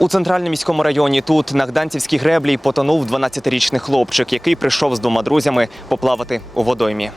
У центральному міському районі тут на Гданцівській греблі потонув 12-річний хлопчик, який прийшов з двома друзями поплавати у водоймі.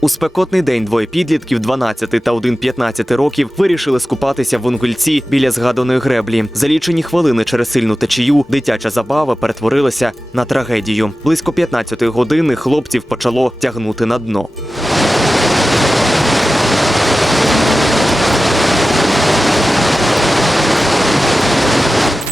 У спекотний день двоє підлітків 12 та один 15 років вирішили скупатися в Унгульці біля згаданої греблі. За лічені хвилини через сильну течію дитяча забава перетворилася на трагедію. Близько 15 години хлопців почало тягнути на дно.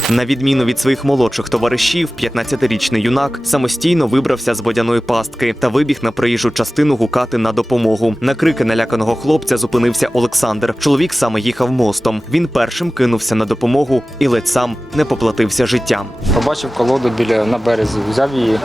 На відміну від своїх молодших товаришів, 15-річний юнак самостійно вибрався з водяної пастки та вибіг на проїжджу частину гукати на допомогу. На крики наляканого хлопця зупинився Олександр. Чоловік саме їхав мостом. Він першим кинувся на допомогу і ледь сам не поплатився життям. Побачив колоду біля на березі, взяв її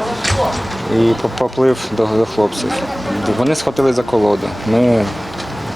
і поплив до, хлопців. Вони схватили за колоду. Ми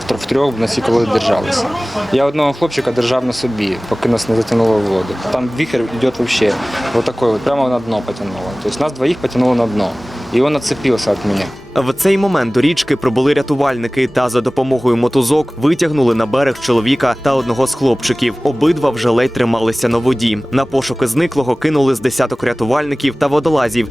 втр- трьох на цій колоді держалися. Я одного хлопчика держав на собі, поки нас не затягнуло в воду. Там віхер йде взагалі, вот, прямо на дно потягнуло. Тобто нас двоїх потягнуло на дно. І він відцепився від мене. В цей момент до річки прибули рятувальники та за допомогою мотузок витягнули на берег чоловіка та одного з хлопчиків. Обидва вже ледь трималися на воді. На пошуки зниклого кинули з десяток рятувальників та водолазів,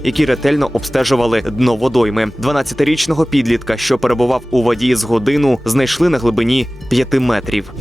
які ретельно обстежували дно водойми. 12-річного підлітка, що перебував у воді з годину, знайшли на глибині 5 метрів.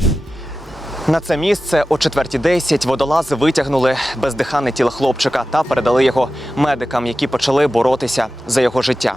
На це місце о 4.10 водолази витягнули бездиханне тіло хлопчика та передали його медикам, які почали боротися за його життя.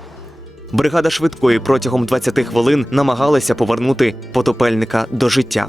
Бригада швидкої протягом 20 хвилин намагалася повернути потопельника до життя.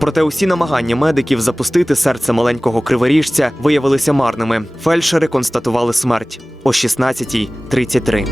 Проте усі намагання медиків запустити серце маленького криворіжця виявилися марними. Фельдшери констатували смерть о 16.33.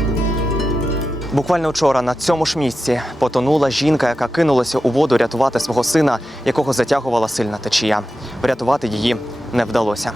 Буквально вчора на цьому ж місці потонула жінка, яка кинулася у воду рятувати свого сина, якого затягувала сильна течія. Врятувати її не вдалося.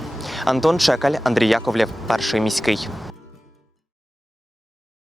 Антон Чекаль, Андрій Яковлєв, перший міський.